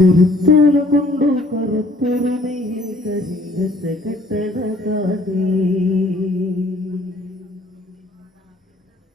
കുരുത്തോല കൊണ്ടു കറുത്തൊരുമയിൽ കരിങ്കച്ച കെട്ടട കാടി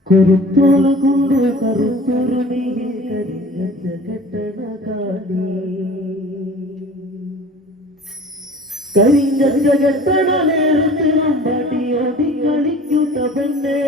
കുരുത്തോല കൊണ്ടു കറുത്തൊരുമയിൽ കരിങ്കച്ച കെട്ടട കാടി കരിങ്കച്ച കെട്ടട നേരത്ത് കളിക്കൂട്ട പെണ്ണേ.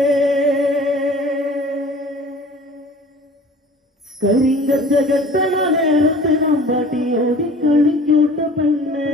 കരിങ്കച്ച കെട്ടണ നേരത്ത് നമ്പാട്ടി ഓടി കളിക്കൂട്ട പെണ്ണേ.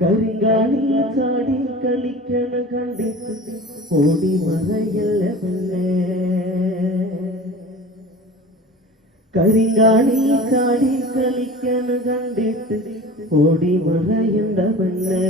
കരിങ്കാണി ചാടി കളിക്കണ കണ്ടിട്ട് ഓടി മറയല്ല പെണ്ണേ. കരിങ്കാണി ചാടി കളിക്കണ കണ്ടിട്ട് ഓടി മറയണ്ട പെണ്ണേ.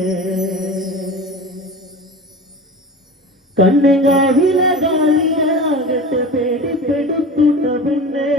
കണ്ണുകാവിലെ ഗാലിയാകട്ടെ പേടിപ്പെടുത്തുന്ന പെണ്ണേ.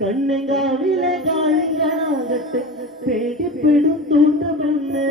കണ്ണുകാവിലെ ഗാലികളാകട്ടെ പേടിപ്പെടുത്തുന്ന പെണ്ണേ.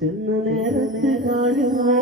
ചെന്ന നേരത്ത് കാണുമോ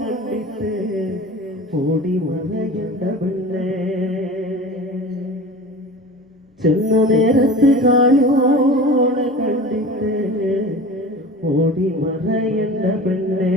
കണ്ടിട്ട്? ഓടി മറയണ്ട പെണ്ണേ. ചെന്ന നേരത്ത് കാളോട ഓടി മറയണ്ട പെണ്ണേ.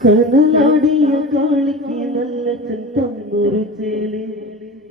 കനലാടിയ കാളിക്ക് നല്ല ചെന്തന്നൊരു ചേൽ.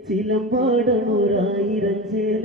ചിലമ്പാടണൊരായിരം ചേൽ.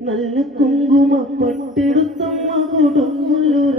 നല്ല കുങ്കുമ പട്ടെടുത്തമ്മ കൊടുങ്ങല്ലൂരാടണ